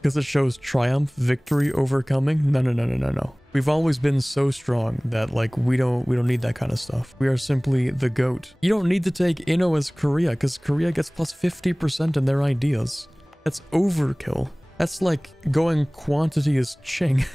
because it shows triumph, victory, overcoming. No, no, no, no, no, no. We've always been so strong that like we don't we don't need that kind of stuff. We are simply the goat. You don't need to take Inno as Korea because Korea gets plus 50% in their ideas. That's overkill. That's like going quantity as Qing,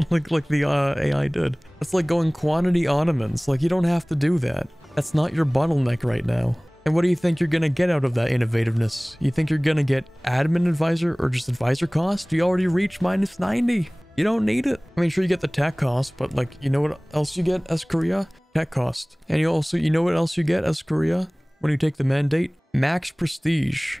like like the uh, AI did. That's like going quantity Ottomans. Like you don't have to do that. That's not your bottleneck right now. And what do you think you're gonna get out of that innovativeness? You think you're gonna get admin advisor or just advisor cost? You already reached minus 90. You don't need it. I mean, sure you get the tech cost, but like, you know what else you get as Korea? Tech cost. And you also, you know what else you get as Korea when you take the mandate? Max prestige.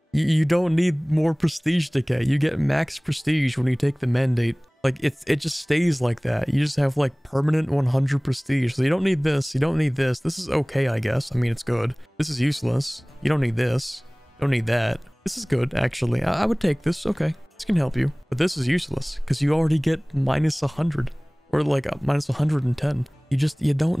You, you don't need more prestige decay. You get max prestige when you take the mandate. Like it's it just stays like that. You just have like permanent 100 prestige. So you don't need this. You don't need this. This is okay, I guess. I mean, it's good. This is useless. You don't need this. Don't need that. This is good, actually. I, I would take this. Okay. This can help you. But this is useless because you already get minus 100 or like minus 110. You just, you don't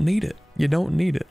need it. You don't need it.